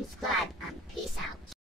subscribe.